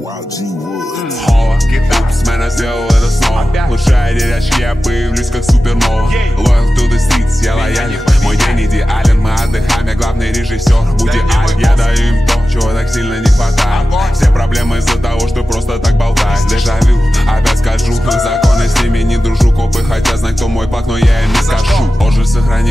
G Wood. Хола, упс, мене сделал это снова Лучшая дерячки, я появлюсь как супернова Loyal to the streets, я лоялен Мой день идеален, мы отдыхаем, я главный режиссер. Буди Аль, я даю им то, чего так сильно не хватает. Все проблемы из-за того, что просто так болтаешь. Дежавю, опять скажу Законы с ними не дружу, копы хотят знать, кто мой пак, но я им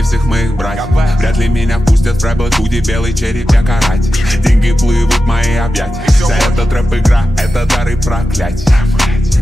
всех моих братьев Вряд ли меня пустят в рэп худи, белый череп, я карать. Деньги плывут мои объятия. Вся эта трэп-игра, это дары проклятия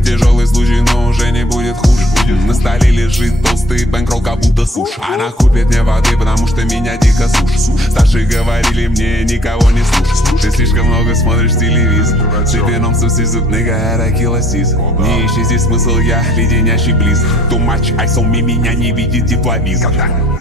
Тяжелый случай, но уже не будет хуже. На столе лежит толстый бэнкролл, как будто суш. Она купит мне воды, потому что меня дико сушит. Старшие говорили мне, никого не слушай. Ты слишком много смотришь телевизор. Ты вином сусизу, нигга, это кило сиза Не ищи здесь смысл, я леденящий близ. Too much ice on me, меня не видит тепловизор.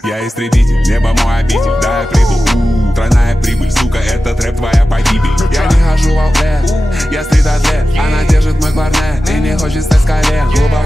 Я истребитель, небо мой обитель, да я прибыл Тройная прибыль, сука, это трэп твоя погибель. Я не хожу в аутлет, я стрит-атлет Она держит мой кларнет и не хочет стать с колен. Глубоко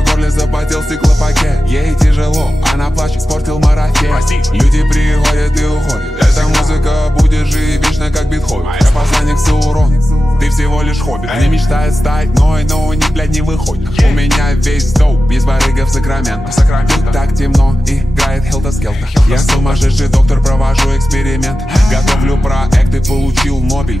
ее горле запотел стеклопакет. Ей тяжело, она плачет, спортил марафет. Люди приходят и уходят. Эта музыка будет жить вечно как битховен Я посланник Саурон, ты всего лишь хобби. Они мечтают стать мной, но у них, блядь, не выходит. У меня весь доп, есть барыга в Сакраменто Тут так темно, играет Хелта Скелта. Я сумасшедший доктор, провожу эксперимент. Готовлю проект и получил Нобель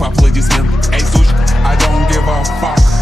Аплодисмент. Эй, сучка, I don't give a fuck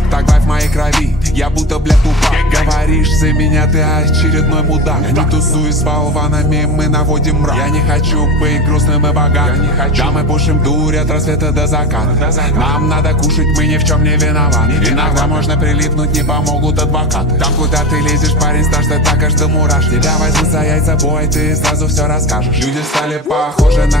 так в моей крови, я будто, бля, тупак. Говоришь за меня, ты очередной мудак. Я не тусуюсь с болванами, мы наводим мрак. Я не хочу быть грустным и богатым. Да, мы пушим дурь от рассвета до заката. Нам надо кушать, мы ни в чем не виноваты. Иногда можно прилипнуть, не помогут адвокаты. Там, куда ты лезешь, парень, страшно так аж до мураш. Тебя возьмут за яйца бой, ты сразу все расскажешь. Люди стали похожи на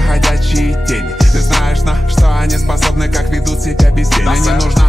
ходячие тени. Ты знаешь, на что они способны, как ведут себя без Мне не нужна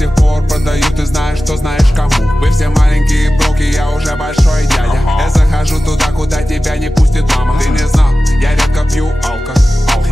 сих пор продаю Ты знаешь, что знаешь кому. Вы все маленькие броки, я уже большой дядя. Я захожу туда, куда тебя не пустит мама. Ты не знал, я редко пью алко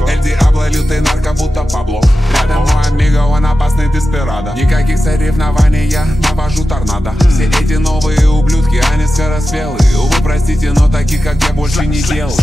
Эль Диабло, лютый нарко, будто Пабло. Рядом мой амиго, он опасный деспирадо Никаких соревнований, я навожу торнадо. Все эти новые ублюдки, они скороспелые Увы, простите, но таких, как я, больше не делаю